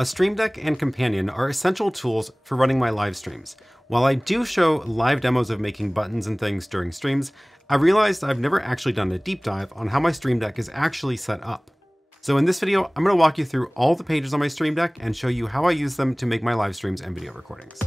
A Stream Deck and Companion are essential tools for running my live streams. While I do show live demos of making buttons and things during streams, I realized I've never actually done a deep dive on how my Stream Deck is actually set up. So in this video, I'm going to walk you through all the pages on my Stream Deck and show you how I use them to make my live streams and video recordings.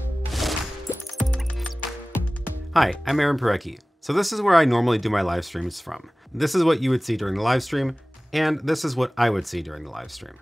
Hi, I'm Aaron Parecki. So this is where I normally do my live streams from. This is what you would see during the live stream, and this is what I would see during the live stream.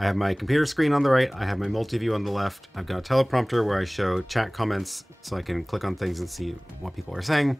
I have my computer screen on the right, I have my multi-view on the left, I've got a teleprompter where I show chat comments so I can click on things and see what people are saying,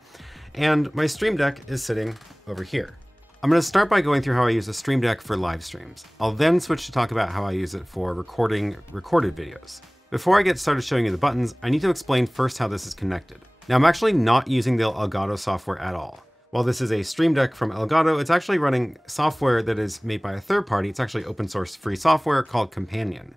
and my Stream Deck is sitting over here. I'm going to start by going through how I use a Stream Deck for live streams. I'll then switch to talk about how I use it for recording recorded videos. Before I get started showing you the buttons, I need to explain first how this is connected. Now I'm actually not using the Elgato software at all. While this is a Stream Deck from Elgato, it's actually running software that is made by a third party. It's actually open source free software called Companion.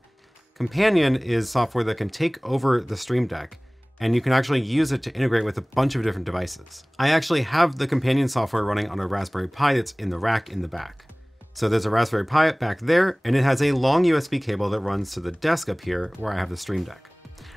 Companion is software that can take over the Stream Deck and you can actually use it to integrate with a bunch of different devices. I actually have the Companion software running on a Raspberry Pi that's in the rack in the back. So there's a Raspberry Pi back there, and it has a long USB cable that runs to the desk up here where I have the Stream Deck.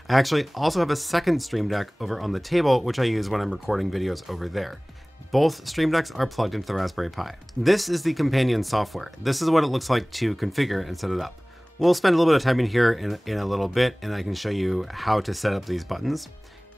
I actually also have a second Stream Deck over on the table, which I use when I'm recording videos over there. Both Stream Decks are plugged into the Raspberry Pi. This is the companion software. This is what it looks like to configure and set it up. We'll spend a little bit of time in here in, in a little bit, and I can show you how to set up these buttons.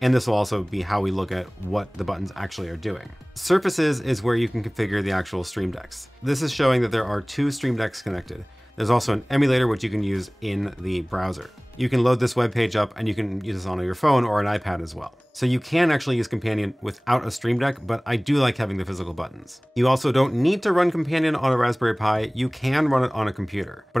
And this will also be how we look at what the buttons actually are doing. Surfaces is where you can configure the actual Stream Decks. This is showing that there are two Stream Decks connected. There's also an emulator which you can use in the browser. You can load this web page up and you can use this on your phone or an iPad as well. So you can actually use Companion without a Stream Deck, but I do like having the physical buttons. You also don't need to run Companion on a Raspberry Pi, you can run it on a computer. But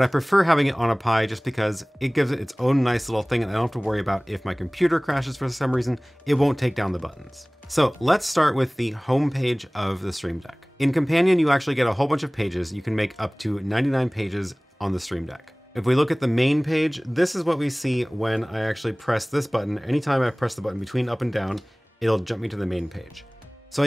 I prefer having it on a Pi just because it gives it its own nice little thing and I don't have to worry about if my computer crashes for some reason, it won't take down the buttons. So let's start with the home page of the Stream Deck. In Companion, you actually get a whole bunch of pages. You can make up to 99 pages on the Stream Deck. If we look at the main page, this is what we see when I actually press this button. Anytime I press the button between up and down, it'll jump me to the main page. So I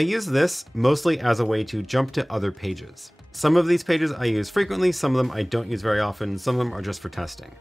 use this mostly as a way to jump to other pages. Some of these pages I use frequently, some of them I don't use very often, some of them are just for testing.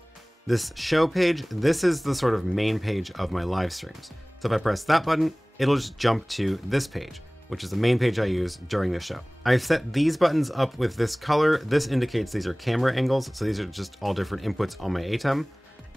This show page, this is the sort of main page of my live streams. So if I press that button, it'll just jump to this page which is the main page I use during the show. I've set these buttons up with this color. This indicates these are camera angles. So these are just all different inputs on my ATEM.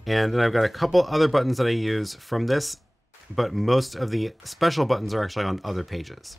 And then I've got a couple other buttons that I use from this, but most of the special buttons are actually on other pages.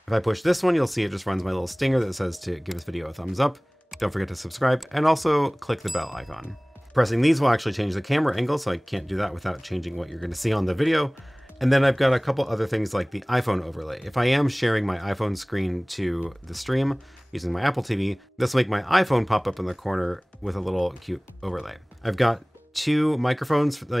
If I push this one, you'll see it just runs my little stinger that says to give this video a thumbs up. Don't forget to subscribe and also click the bell icon. Pressing these will actually change the camera angle, so I can't do that without changing what you're going to see on the video. And then I've got a couple other things like the iPhone overlay. If I am sharing my iPhone screen to the stream using my Apple TV, this will make my iPhone pop up in the corner with a little cute overlay. I've got two microphones that I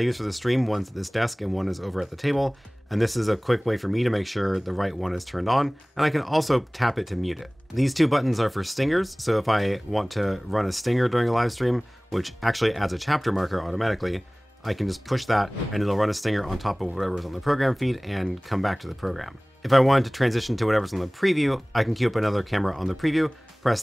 use for the stream. One's at this desk and one is over at the table. And this is a quick way for me to make sure the right one is turned on. And I can also tap it to mute it. These two buttons are for stingers. So if I want to run a stinger during a live stream, which actually adds a chapter marker automatically, I can just push that and it'll run a stinger on top of whatever's on the program feed and come back to the program. If I wanted to transition to whatever's on the preview, I can queue up another camera on the preview, press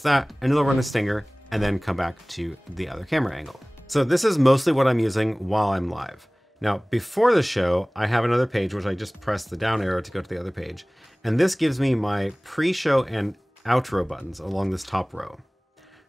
that, and it'll run a stinger, and then come back to the other camera angle. So this is mostly what I'm using while I'm live. Now, before the show, I have another page, which I just press the down arrow to go to the other page. And this gives me my pre-show and outro buttons along this top row.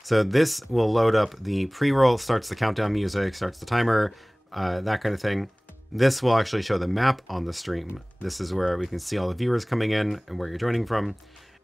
So this will load up the pre-roll, starts the countdown music, starts the timer, uh, that kind of thing. This will actually show the map on the stream. This is where we can see all the viewers coming in and where you're joining from.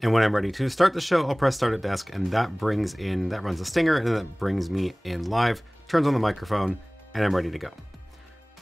And when I'm ready to start the show, I'll press start at desk and that brings in, that runs a stinger and then that brings me in live, turns on the microphone and I'm ready to go.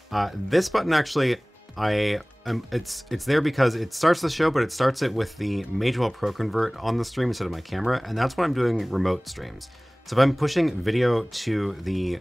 Uh, this button actually, I am, it's it's there because it starts the show, but it starts it with the Magewell Pro Convert on the stream instead of my camera. And that's when I'm doing remote streams. So if I'm pushing video to the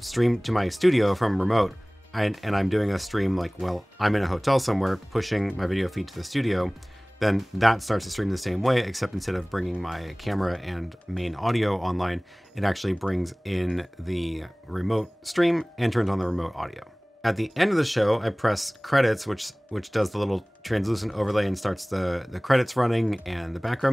stream to my studio from remote and, and I'm doing a stream like, well, I'm in a hotel somewhere pushing my video feed to the studio, then that starts to stream the same way, except instead of bringing my camera and main audio online, it actually brings in the remote stream and turns on the remote audio. At the end of the show, I press credits, which which does the little translucent overlay and starts the, the credits running and the background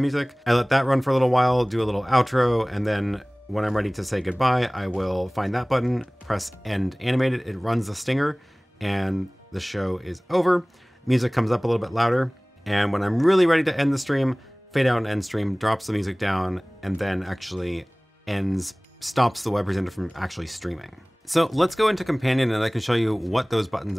music. I let that run for a little while, do a little outro, and then when I'm ready to say goodbye, I will find that button, press end animated, it runs the stinger, and the show is over. Music comes up a little bit louder, and when I'm really ready to end the stream, fade out and end stream, drops the music down, and then actually ends, stops the web presenter from actually streaming. So let's go into Companion and I can show you what those buttons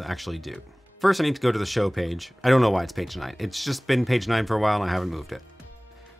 actually do. First, I need to go to the show page. I don't know why it's page 9. It's just been page 9 for a while and I haven't moved it.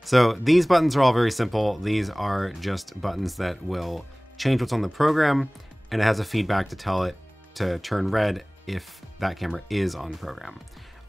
So these buttons are all very simple. These are just buttons that will change what's on the program and it has a feedback to tell it to turn red if that camera is on program.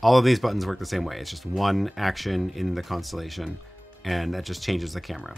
All of these buttons work the same way. It's just one action in the constellation and that just changes the camera.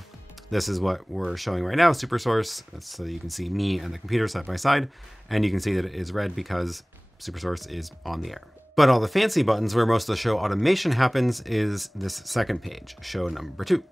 This is what we're showing right now, super source. so you can see me and the computer side by side. And you can see that it is red because super source is on the air. But all the fancy buttons where most of the show automation happens is this second page, show number two.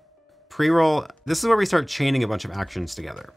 Pre-roll, this is where we start chaining a bunch of actions together.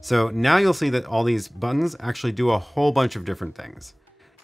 So now you'll see that all these buttons actually do a whole bunch of different things.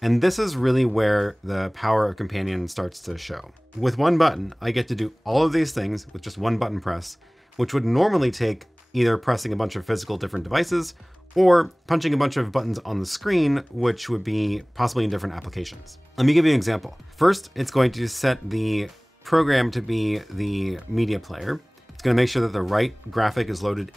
And this is really where the power of Companion starts to show. With one button, I get to do all of these things with just one button press, which would normally take either pressing a bunch of physical different devices or punching a bunch of buttons on the screen, which would be possibly in different applications. Let me give you an example. First, it's going to set the program to be the media player. It's going to make sure that the right graphic is loaded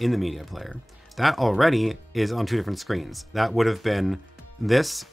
in the media player. That already is on two different screens. That would have been this,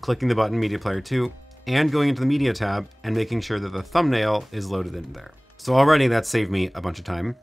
clicking the button media player 2, and going into the media tab and making sure that the thumbnail is loaded in there. So already that saved me a bunch of time.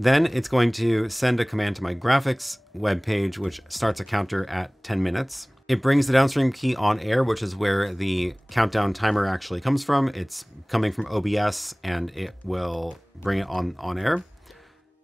Then it's going to send a command to my graphics web page, which starts a counter at 10 minutes. It brings the downstream key on air, which is where the countdown timer actually comes from. It's coming from OBS and it will bring it on, on air.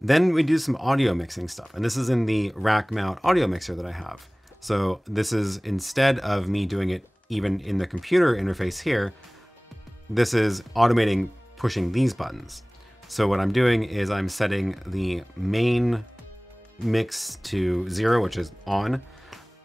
Then we do some audio mixing stuff. And this is in the rack mount audio mixer that I have. So this is instead of me doing it even in the computer interface here, this is automating pushing these buttons. So what I'm doing is I'm setting the main mix to zero, which is on.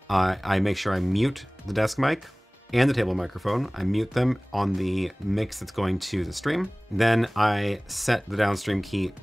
Uh, I make sure I mute the desk mic and the table microphone. I mute them on the mix that's going to the stream. Then I set the downstream key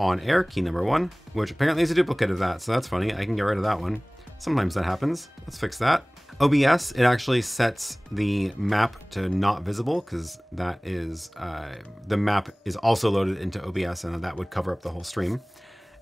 on air, key number one, which apparently is a duplicate of that. So that's funny. I can get rid of that one. Sometimes that happens. Let's fix that. OBS, it actually sets the map to not visible because that is, uh, the map is also loaded into OBS and that would cover up the whole stream.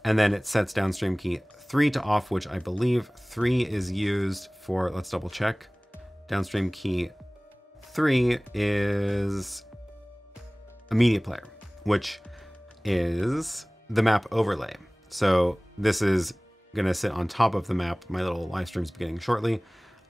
And then it sets downstream key three to off, which I believe three is used for, let's double check. Downstream key three is a media player, which is the map overlay. So this is gonna sit on top of the map. My little live stream's beginning shortly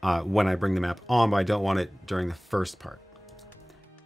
uh, when I bring the map on, but I don't want it during the first part.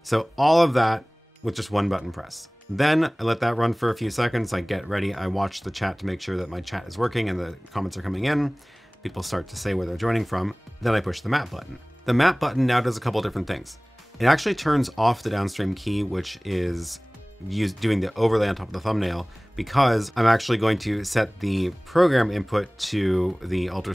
So all of that with just one button press. Then I let that run for a few seconds. I get ready. I watch the chat to make sure that my chat is working and the comments are coming in. People start to say where they're joining from. Then I push the map button. The map button now does a couple different things. It actually turns off the downstream key, which is use, doing the overlay on top of the thumbnail because I'm actually going to set the program input to the Ultra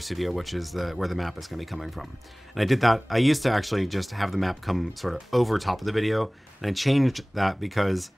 Studio, which is the where the map is going to be coming from. And I did that. I used to actually just have the map come sort of over top of the video, and I changed that because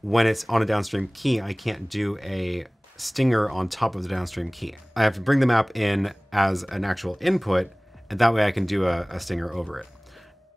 when it's on a downstream key, I can't do a stinger on top of the downstream key. I have to bring the map in as an actual input, and that way I can do a, a stinger over it.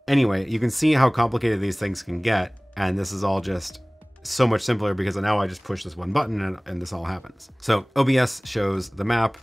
Anyway, you can see how complicated these things can get, and this is all just so much simpler because now I just push this one button and, and this all happens. So OBS shows the map.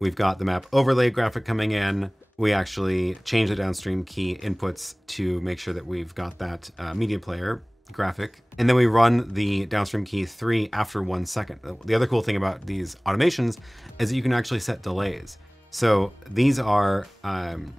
We've got the map overlay graphic coming in. We actually change the downstream key inputs to make sure that we've got that uh, media player graphic. And then we run the downstream key three after one second. The other cool thing about these automations is that you can actually set delays. So these are, um,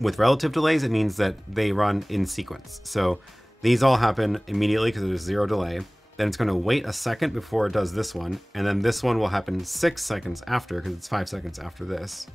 with relative delays, it means that they run in sequence. So these all happen immediately because there's zero delay. Then it's going to wait a second before it does this one. And then this one will happen six seconds after because it's five seconds after this.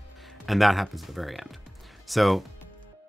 And that happens at the very end. So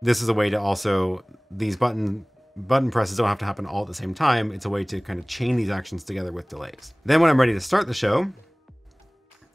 this is a way to also, these button button presses don't have to happen all at the same time. It's a way to kind of chain these actions together with delays. Then when I'm ready to start the show,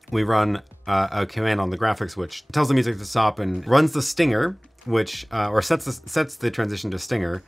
we run uh, a command on the graphics which tells the music to stop and runs the stinger, which uh, or sets the, sets the transition to stinger,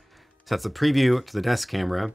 sets the preview to the desk camera,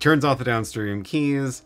turns off the downstream keys,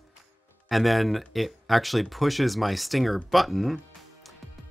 And then it actually pushes my stinger button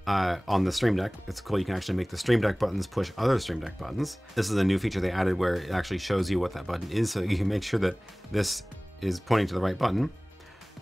uh, on the Stream Deck. It's cool. You can actually make the Stream Deck buttons push other Stream Deck buttons. This is a new feature they added where it actually shows you what that button is. So you can make sure that this is pointing to the right button.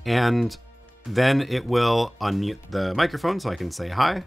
And then it will unmute the microphone so I can say hi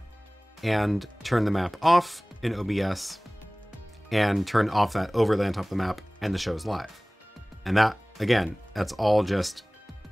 and turn the map off in OBS and turn off that overlay on top of the map and the show is live. And that, again, that's all just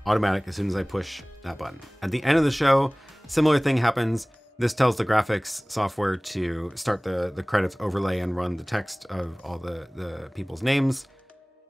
automatic as soon as I push that button. At the end of the show, similar thing happens. This tells the graphics software to start the, the credits overlay and run the text of all the, the people's names.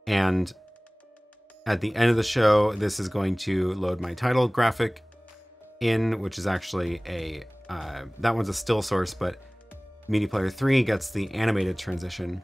And at the end of the show, this is going to load my title graphic in, which is actually a, uh, that one's a still source, but Media Player 3 gets the animated transition.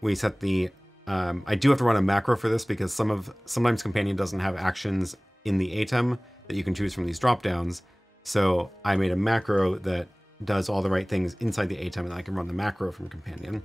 We set the, um, I do have to run a macro for this because some of, sometimes Companion doesn't have actions in the ATEM that you can choose from these drop downs. So I made a macro that does all the right things inside the ATEM and I can run the macro from Companion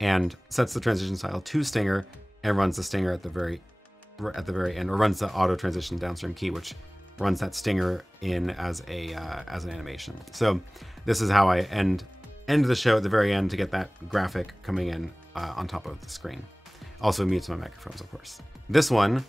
and sets the transition style to Stinger and runs the Stinger at the very at the very end, or runs the auto transition downstream key, which runs that stinger in as a uh, as an animation. So this is how I end end the show at the very end to get that graphic coming in uh, on top of the screen. Also mutes my microphones, of course. This one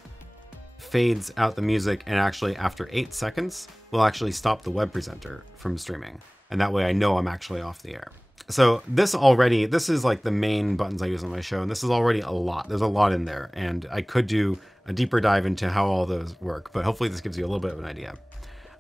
fades out the music and actually after eight seconds will actually stop the web presenter from streaming. And that way I know I'm actually off the air. So this already, this is like the main buttons I use on my show, and this is already a lot. There's a lot in there, and I could do a deeper dive into how all those work, but hopefully this gives you a little bit of an idea.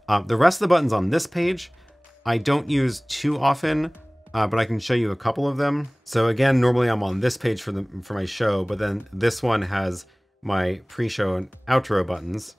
Uh, the rest of the buttons on this page, I don't use too often, uh, but I can show you a couple of them. So again, normally I'm on this page for the for my show, but then this one has my pre-show and outro buttons,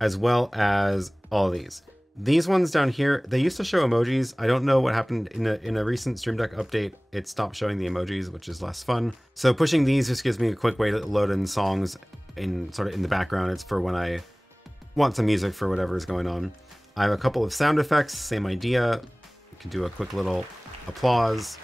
as well as all these. These ones down here, they used to show emojis. I don't know what happened in a, in a recent Stream Deck update. It stopped showing the emojis, which is less fun. So pushing these just gives me a quick way to load in songs in sort of in the background. It's for when I want some music for whatever is going on. I have a couple of sound effects, same idea. You can do a quick little applause.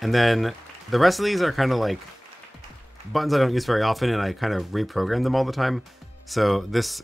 And then the rest of these are kind of like buttons I don't use very often and I kind of reprogram them all the time. So this,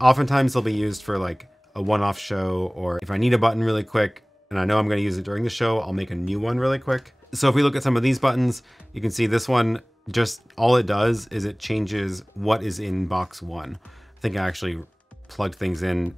oftentimes they'll be used for like a one-off show or if I need a button really quick and I know I'm going to use it during the show, I'll make a new one really quick. So if we look at some of these buttons, you can see this one just all it does is it changes what is in box one. I think I actually plugged things in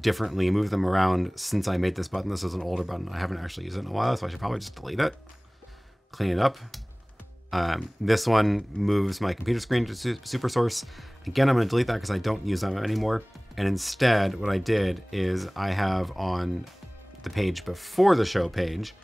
differently, move them around since I made this button. This is an older button. I haven't actually used it in a while, so I should probably just delete it, clean it up. Um, this one moves my computer screen to super source. Again, I'm going to delete that because I don't use them anymore. And instead, what I did is I have on the page before the show page,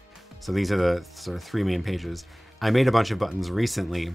so these are the sort of three main pages, I made a bunch of buttons recently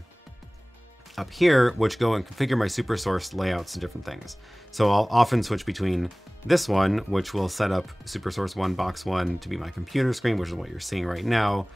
up here, which go and configure my super source layouts and different things. So I'll often switch between this one, which will set up super source one, box one to be my computer screen, which is what you're seeing right now.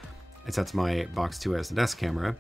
It sets my box two as the desk camera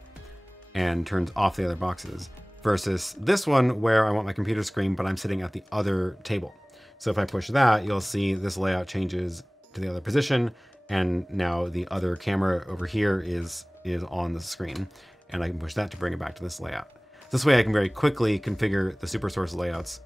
and turns off the other boxes versus this one where I want my computer screen, but I'm sitting at the other table. So if I push that, you'll see this layout changes to the other position. And now the other camera over here is is on the screen and I can push that to bring it back to this layout. This way I can very quickly configure the SuperSource layouts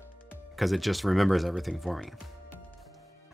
because it just remembers everything for me.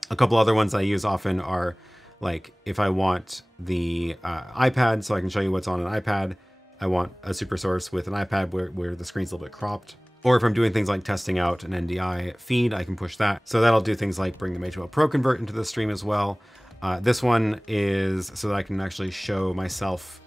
A couple other ones I use often are like if I want the uh, iPad, so I can show you what's on an iPad, I want a super source with an iPad where, where the screen's a little bit cropped. Or if I'm doing things like testing out an NDI feed, I can push that. So that'll do things like bring the Magewell Pro Convert into the stream as well. Uh, this one is so that I can actually show myself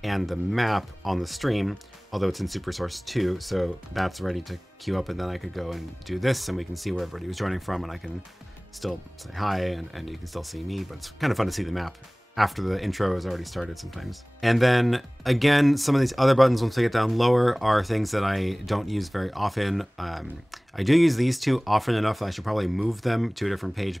and the map on the stream, although it's in SuperSource 2, so that's ready to queue up and then I could go and do this and we can see where everybody was joining from and I can still say hi and, and you can still see me, but it's kind of fun to see the map after the intro has already started sometimes. And then again, some of these other buttons once I get down lower are things that I don't use very often. Um, I do use these two often enough that I should probably move them to a different page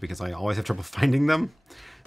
because I always have trouble finding them.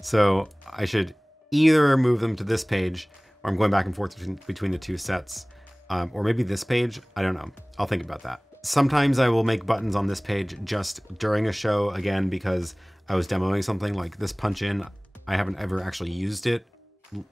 So I should either move them to this page or I'm going back and forth between, between the two sets. Um, or maybe this page, I don't know. I'll think about that. Sometimes I will make buttons on this page just during a show, again, because I was demoing something like this punch in. I haven't ever actually used it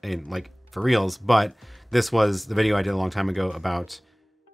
in like for reals, but this was the video I did a long time ago about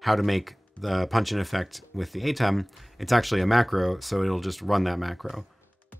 how to make the punch in effect with the ATEM, it's actually a macro, so it'll just run that macro.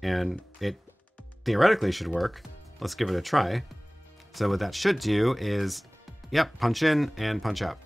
And it theoretically should work. Let's give it a try. So what that should do is, yep, punch in and punch out.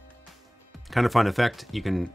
Kind of fun effect. You can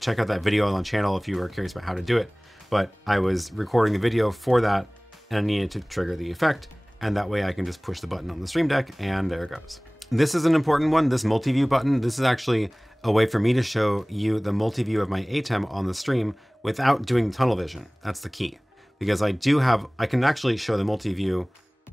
check out that video on the channel if you were curious about how to do it. But I was recording the video for that and I needed to trigger the effect. And that way I can just push the button on the Stream Deck and there it goes. This is an important one, this multi-view button. This is actually a way for me to show you the multi-view of my ATEM on the stream without doing tunnel vision. That's the key. Because I do have, I can actually show the multi-view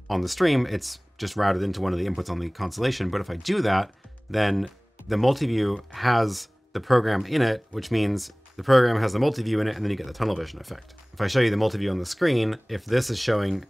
on the stream. It's just routed into one of the inputs on the constellation. But if I do that, then the multi-view has the program in it, which means the program has the multi-view in it, and then you get the tunnel vision effect. If I show you the multi-view on the screen, if this is showing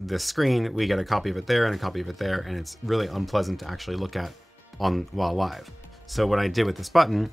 the screen, we get a copy of it there and a copy of it there, and it's really unpleasant to actually look at on while live. So what I did with this button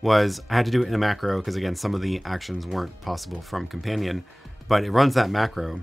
was I had to do it in a macro because again, some of the actions weren't possible from Companion, but it runs that macro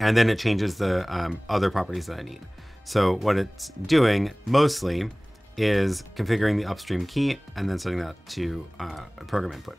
and then it changes the um, other properties that I need. So what it's doing mostly is configuring the upstream key and then setting that to uh, program input.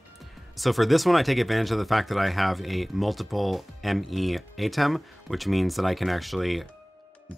So for this one, I take advantage of the fact that I have a multiple ME ATEM, which means that I can actually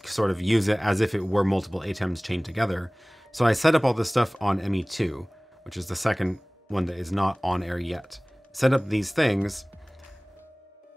sort of use it as if it were multiple ATEMs chained together. So I set up all this stuff on ME2, which is the second one that is not on air yet. Set up these things,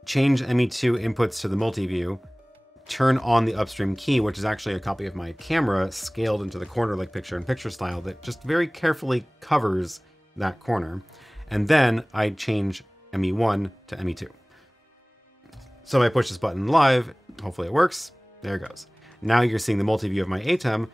change ME2 inputs to the multi-view, turn on the upstream key, which is actually a copy of my camera scaled into the corner like picture-in-picture style that just very carefully covers that corner. And then I change ME1 to ME2. So I push this button live, hopefully it works, there it goes. Now you're seeing the multi-view of my ATEM,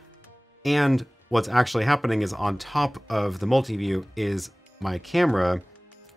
and what's actually happening is on top of the multi-view is my camera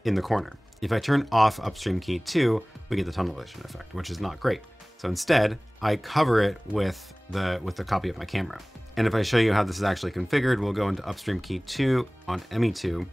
in the corner. If I turn off upstream key 2, we get the tunnel vision effect, which is not great. So instead, I cover it with the with the copy of my camera. And if I show you how this is actually configured, we'll go into upstream key 2 on ME2,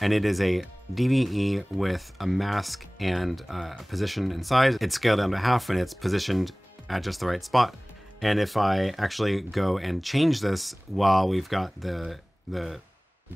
and it is a DVE with a mask and uh, a position and size. It's scaled down to half and it's positioned at just the right spot. And if I actually go and change this while we've got the, the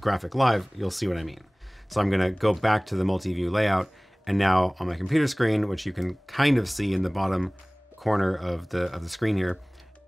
graphic live, you'll see what I mean. So I'm gonna go back to the multi-view layout and now on my computer screen, which you can kind of see in the bottom corner of the, of the screen here,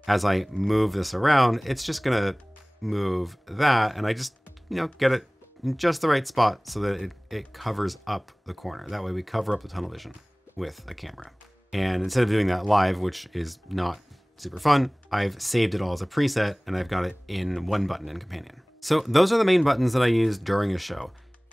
as I move this around, it's just gonna move that and I just, you know, get it in just the right spot so that it, it covers up the corner. That way we cover up the tunnel vision with a camera. And instead of doing that live, which is not super fun, I've saved it all as a preset and I've got it in one button in Companion. So those are the main buttons that I use during a show.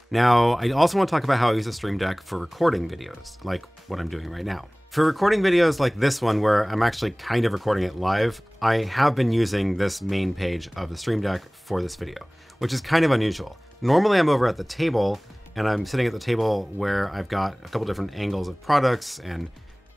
Now, I also want to talk about how I use the Stream Deck for recording videos, like what I'm doing right now. For recording videos like this one, where I'm actually kind of recording it live, I have been using this main page of the Stream Deck for this video, which is kind of unusual. Normally I'm over at the table and I'm sitting at the table where I've got a couple different angles of products and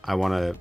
I want to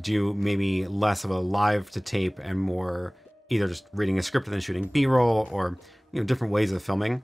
do maybe less of a live to tape and more either just reading a script and then shooting b-roll or you know different ways of filming.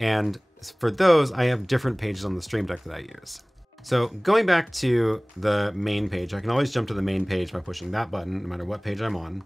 And for those, I have different pages on the Stream Deck that I use. So going back to the main page, I can always jump to the main page by pushing that button, no matter what page I'm on.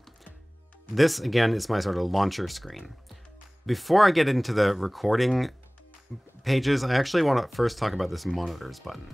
This, again, is my sort of launcher screen. Before I get into the recording pages, I actually want to first talk about this monitors button.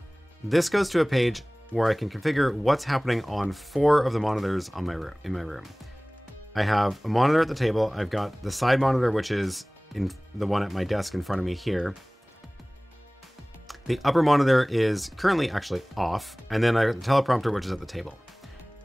This goes to a page where I can configure what's happening on four of the monitors on my room, in my room. I have a monitor at the table. I've got the side monitor, which is in the one at my desk in front of me here. The upper monitor is currently actually off, and then I got the teleprompter, which is at the table.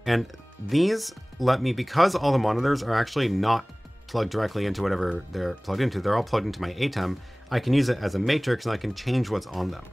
And these let me, because all the monitors are actually not plugged directly into whatever they're plugged into, they're all plugged into my ATEM, I can use it as a matrix and I can change what's on them.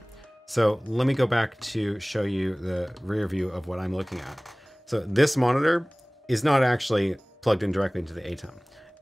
So let me go back to show you the rear view of what I'm looking at. So this monitor is not actually plugged in directly into the ATEM.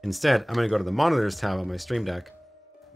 Instead, I'm going to go to the monitors tab on my Stream Deck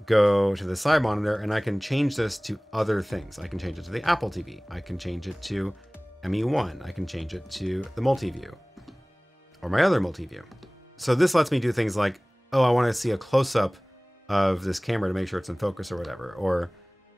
go to the side monitor and I can change this to other things. I can change it to the Apple TV. I can change it to ME1. I can change it to the multi-view or my other multi-view. So this lets me do things like, oh, I want to see a close-up of this camera to make sure it's in focus or whatever. Or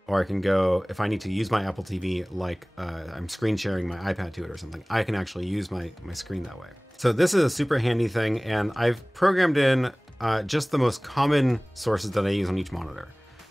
or I can go, if I need to use my Apple TV, like uh, I'm screen sharing my iPad to it or something, I can actually use my, my screen that way. So this is a super handy thing, and I've programmed in uh, just the most common sources that I use on each monitor.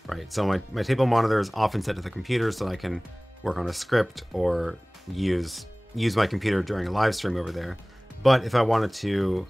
right? So my, my table monitor is often set to the computer so I can work on a script or use use my computer during a live stream over there. But if I wanted to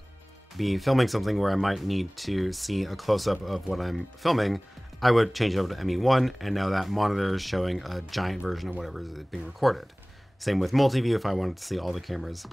be filming something where I might need to see a close-up of what I'm filming, I would change it over to ME1, and now that monitor is showing a giant version of whatever is being recorded. Same with multi-view if I wanted to see all the cameras.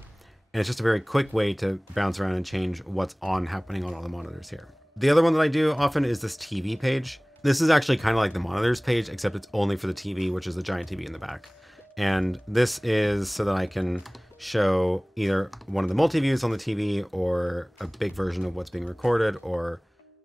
And it's just a very quick way to bounce around and change what's on happening on all the monitors here. The other one that I do often is this TV page. This is actually kind of like the monitors page, except it's only for the TV, which is the giant TV in the back. And this is so that I can show either one of the multi-views on the TV or a big version of what's being recorded or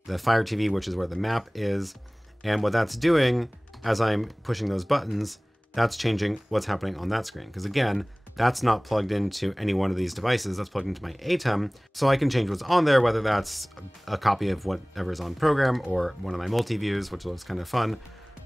the Fire TV, which is where the map is. And what that's doing as I'm pushing those buttons, that's changing what's happening on that screen. Because again, that's not plugged into any one of these devices. That's plugged into my ATEM. So I can change what's on there, whether that's a copy of whatever is on program or one of my multi-views, which looks kind of fun,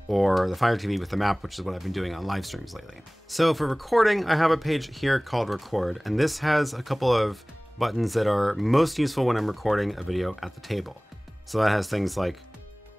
or the Fire TV with the map, which is what I've been doing on live streams lately. So for recording, I have a page here called record, and this has a couple of buttons that are most useful when I'm recording a video at the table. So that has things like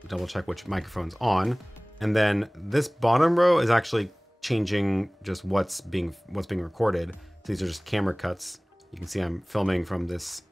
double check which microphone's on. And then this bottom row is actually changing just what's being what's being recorded. So these are just camera cuts. You can see I'm filming from this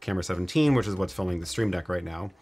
camera 17, which is what's filming the Stream Deck right now.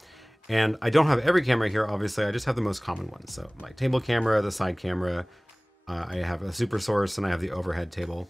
And I don't have every camera here, obviously, I just have the most common ones. So my table camera, the side camera, uh, I have a super source and I have the overhead table.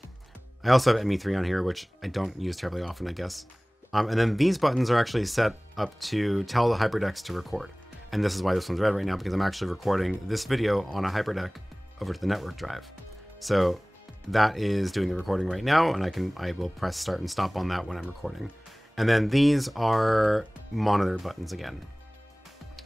I also have ME3 on here, which I don't use terribly often, I guess. Um, and then these buttons are actually set up to tell the HyperDecks to record. And this is why this one's red right now, because I'm actually recording this video on a HyperDeck over to the network drive. So that is doing the recording right now, and I can I will press start and stop on that when I'm recording. And then these are monitor buttons again.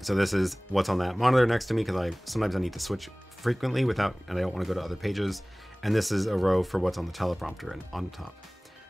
So this is what's on that monitor next to me because I sometimes I need to switch frequently without, and I don't want to go to other pages. And this is a row for what's on the teleprompter and on top.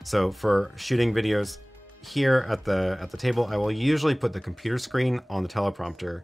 So for shooting videos here at the at the table, I will usually put the computer screen on the teleprompter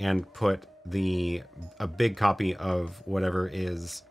and put the a big copy of whatever is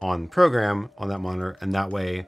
on program on that monitor, and that way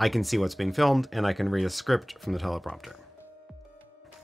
I can see what's being filmed and I can read a script from the teleprompter.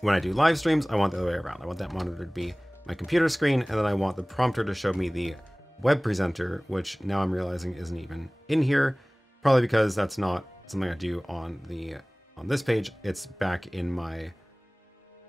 When I do live streams, I want the other way around. I want that monitor to be my computer screen, and then I want the prompter to show me the web presenter, which now I'm realizing isn't even in here, probably because that's not something I do on the on this page. It's back in my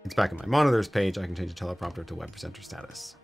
it's back in my monitors page. I can change the teleprompter to web presenter status.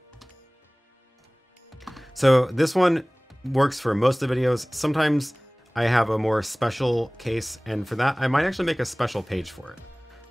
So this one works for most of the videos. Sometimes I have a more special case, and for that, I might actually make a special page for it.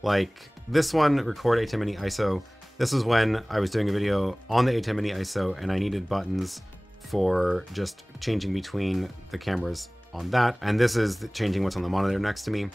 Like this one, record ATEM Mini ISO. This is when I was doing a video on the ATEM Mini ISO and I needed buttons for just changing between the cameras on that. And this is changing what's on the monitor next to me.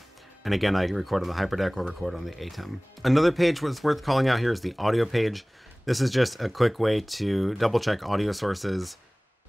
And again, I record on the HyperDeck or record on the ATEM. Another page was worth calling out here is the audio page. This is just a quick way to double check audio sources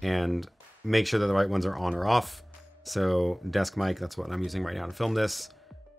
and make sure that the right ones are on or off. So desk mic, that's what I'm using right now to film this.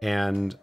And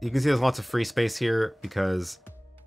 you can see there's lots of free space here because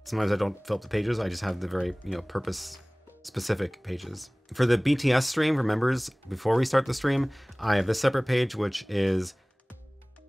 sometimes I don't fill up the pages. I just have the very, you know, purpose specific pages. For the BTS stream for members, before we start the stream, I have this separate page, which is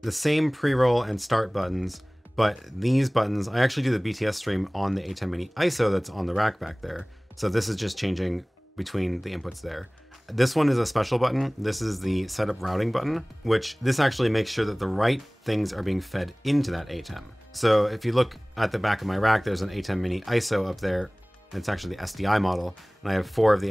the same pre-roll and start buttons, but these buttons, I actually do the BTS stream on the ATEM Mini ISO that's on the rack back there. So this is just changing between the inputs there. This one is a special button. This is the setup routing button, which this actually makes sure that the right things are being fed into that ATEM. So if you look at the back of my rack, there's an ATEM mini ISO up there. It's actually the SDI model. And I have four of the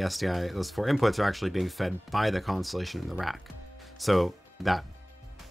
SDI, those four inputs are actually being fed by the constellation in the rack. So that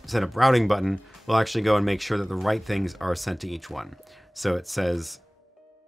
setup routing button will actually go and make sure that the right things are sent to each one. So it says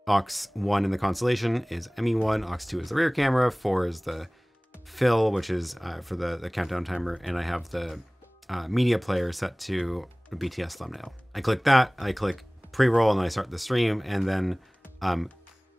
aux1 in the constellation is ME1, aux2 is the rear camera, 4 is the fill, which is uh, for the, the countdown timer, and I have the uh, media player set to a BTS thumbnail. I click that, I click pre-roll, and I start the stream, and then um,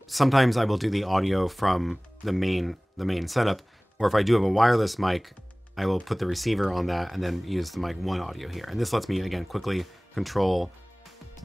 sometimes I will do the audio from the main the main setup, or if I do have a wireless mic, I will put the receiver on that and then use the mic one audio here. And this lets me, again, quickly control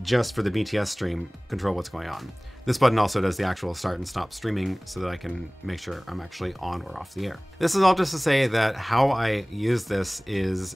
just for the BTS stream, control what's going on. This button also does the actual start and stop streaming so that I can make sure I'm actually on or off the air. This is all just to say that how I use this is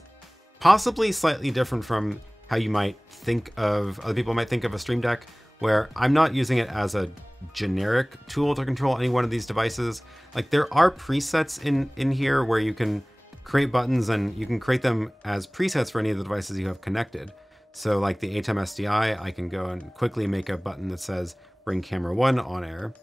possibly slightly different from how you might think of, other people might think of a Stream Deck, where I'm not using it as a generic tool to control any one of these devices. Like there are presets in, in here where you can create buttons and you can create them as presets for any of the devices you have connected. So like the ATEM SDI, I can go and quickly make a button that says bring camera one on air.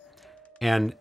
And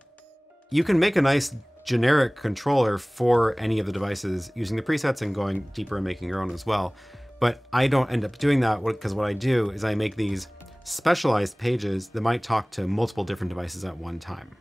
you can make a nice generic controller for any of the devices using the presets and going deeper and making your own as well. But I don't end up doing that because what I do is I make these specialized pages that might talk to multiple different devices at one time.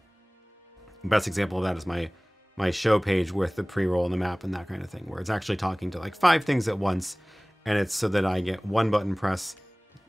The best example of that is my my show page with the pre-roll and the map and that kind of thing, where it's actually talking to like five things at once, and it's so that I get one button press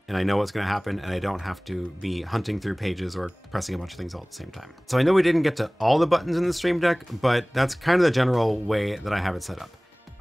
and I know what's going to happen and I don't have to be hunting through pages or pressing a bunch of things all at the same time. So I know we didn't get to all the buttons in the Stream Deck, but that's kind of the general way that I have it set up.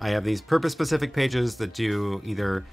I have these purpose-specific pages that do either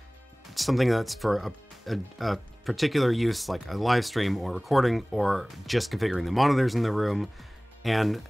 something that's for a, a, a particular use like a live stream or recording or just configuring the monitors in the room. And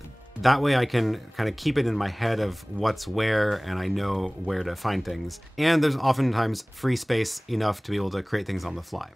that way I can kind of keep it in my head of what's where and I know where to find things. And there's oftentimes free space enough to be able to create things on the fly.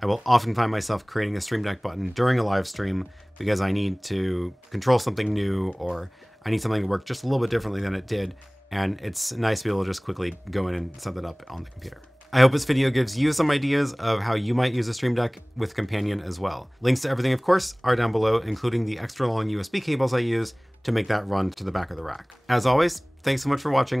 I will often find myself creating a Stream Deck button during a live stream because I need to control something new or I need something to work just a little bit differently than it did. And it's nice to be able to just quickly go in and set that up on the computer. I hope this video gives you some ideas of how you might use a Stream Deck with Companion as well. Links to everything, of course, are down below, including the extra long USB cables I use to make that run to the back of the rack. As always, thanks so much for watching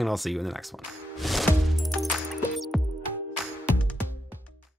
and I'll see you in the next one.